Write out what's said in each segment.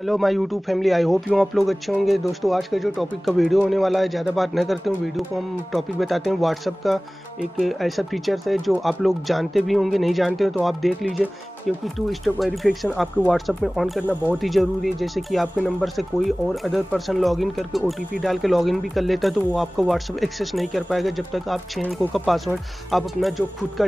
Hello my YouTube family I hope you आप लोग अच्छे होंगे। दोस्तों, आज का जो टॉपिक का वीडियो होने वाला है, ज़्यादा बात न करते हूँ वीडियो को हम टॉपिक बताते हैं। व्हाट्सअप का एक ऐसा फीचर्स है जो आप लोग जानते भी होंगे, नहीं जानते हो तो आप देख लीजिए। क्योंकि टू स्टेप वेरिफिकेशन आपके व्हाट्सअप में ऑन करना बहुत ही ज़रूरी है। जैसे कि आपके नंबर से कोई और अदर पर्सन लॉगिन करके ओटीपी डाल के लॉगिन भी कर लेता है तो वो आपका व्हाट्सअप एक्सेस नहीं कर पाएगा। जब तक आप छः अंकों का पासवर्ड आप अपना जो खुद का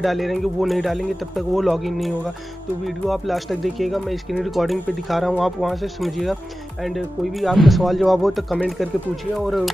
डाले रहेंगे, वो नहीं डालेंगे, तब तक वो लॉगिन नहीं होगा। तो वीडियो आप लास्ट तक देखिएगा। मैं स्क्रीन रिकॉर्डिंग पर दिखा रहा हूँ। आप वहाँ से समझिएगा। एंड कोई भी आपका सवाल जवाब हो तो कमेंट करके पूछिए और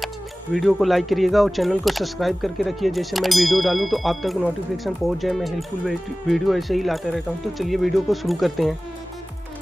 वीडियो को लाइक करिएगा और चैनल को सब्सक्राइब करके रखिए। जैसे मैं वीडियो डालूँ तो आप तक नोटिफिकेशन पहुँच जाए। मैं हेल्पफुल वीडियो ऐसे ही लाता रहता हूँ। तो चलिए वीडियो को शुरू करते हैं।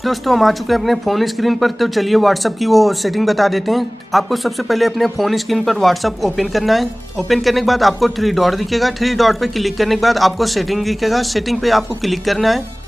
दोस्तों, हम आ चुके हैं अपने फ़ोन स्क्रीन पर। तो चलिए व्हाट्सअप की वो सेटिंग बता देते हैं। आपको सबसे पहले अपने फ़ोन स्क्रीन पर व्हाट्सअप ओपन करना है। ओपन करने के बाद आपको थ्री डॉट दिखेगा। थ्री डॉट पे क्लिक करने के बाद आपको सेटिंग दिखेगा। सेटिंग पे आपको क्लिक करना है।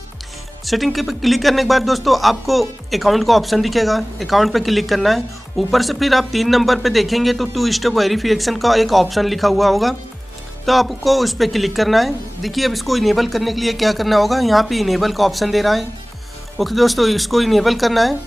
सेटिंग के पे क्लिक करने के बाद दोस्तों, आपको अकाउंट का ऑप्शन दिखेगा। अकाउंट पे क्लिक करना है। ऊपर से फिर आप तीन नंबर पे देखेंगे तो टू स्टेप वेरिफिकेशन का एक ऑप्शन लिखा हुआ होगा। तो आपको उस पर क्लिक करना है। देखिए, अब इसको इनेबल करने के लिए क्या करना होगा? यहाँ पे इनेबल का ऑप्शन दे रहा है। ओके दोस्तों, इसको इनेबल करना है।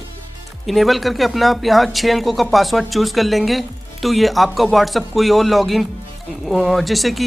इनेबल करके अपना आप यहाँ छः अंकों का पासवर्ड चूज़ कर लेंगे। तो ये आपका व्हाट्सअप कोई और लॉगिन जैसे कि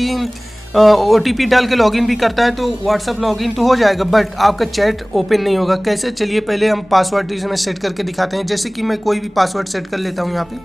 ओ टी पी डाल के लॉगिन भी करता है तो व्हाट्सअप लॉगिन तो हो जाएगा बट आपका चैट ओपन नहीं होगा। कैसे? चलिए, पहले हम पासवर्ड इसमें सेट करके दिखाते हैं। जैसे कि मैं कोई भी पासवर्ड सेट कर लेता हूँ यहाँ पे।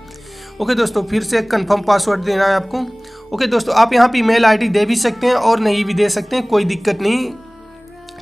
ओके दोस्तों, फिर से कंफर्म पासवर्ड देना है आपको। ओके दोस्तों, आप यहाँ पे ईमेल आईडी दे भी सकते हैं और नहीं भी दे सकते हैं, कोई दिक्कत नहीं।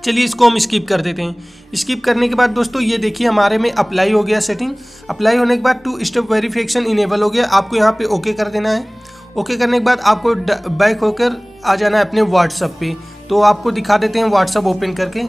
चलिए, इसको हम स्किप कर देते हैं। स्किप करने के बाद दोस्तों, ये देखिए, हमारे में अप्लाई हो गया सेटिंग अप्लाई होने के बाद टू स्टेप वेरिफिकेशन इनेबल हो गया। आपको यहाँ पे ओके कर देना है। ओके, करने के बाद आपको बैक होकर आ जाना है अपने व्हाट्सअप पे। तो आपको दिखा देते हैं व्हाट्सअप ओपन करके।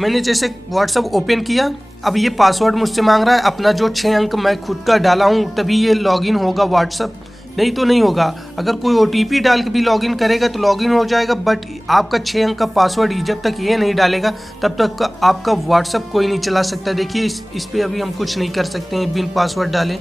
मैंने जैसे व्हाट्सअप ओपन किया, अब ये पासवर्ड मुझसे मांग रहा है, अपना जो छः अंक मैं खुद का डाला हूँ, तभी ये लॉगिन होगा व्हाट्सअप नहीं तो नहीं होगा। अगर कोई ओटीपी डाल के भी लॉगिन करेगा तो लॉगिन हो जाएगा बट आपका छः अंक का पासवर्ड जब तक ये नहीं डालेगा, तब तक आपका व्हाट्सअप कोई नहीं चला सकता। देखिए, इस इस पर अभी हम कुछ नहीं कर सकते हैं, बिन पासवर्ड डालें।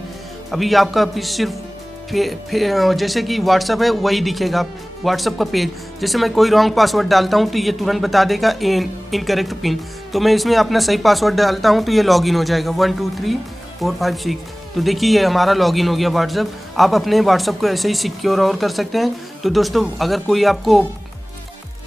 अभी आपका सिर्फ़ फे, फे, जैसे कि व्हाट्सअप है वही दिखेगा। व्हाट्सअप का पेज। जैसे मैं कोई रॉन्ग पासवर्ड डालता हूँ तो ये तुरंत बता देगा इन इनकरेक्ट पिन तो मैं इसमें अपना सही पासवर्ड डालता हूँ तो ये लॉगिन हो जाएगा। One two three four five six तो देखिए ये हमारा लॉगिन हो गया व्हाट्सअप आप अपने व्हाट्सअप को ऐसे ही सिक्योर और कर सकते हैं। तो दोस्तों अगर कोई आपको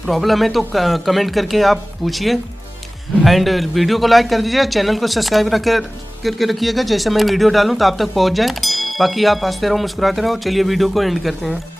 प्रॉब्लम है तो कमेंट करके आप पूछिए। एंड वीडियो को लाइक कर दीजिए चैनल को सब्सक्राइब रख करके रखिएगा। जैसे मैं वीडियो डालूँ तो आप तक पहुँच जाए। बाकी आप हँसते रहो मुस्कुराते रहो चलिए वीडियो को एंड करते हैं।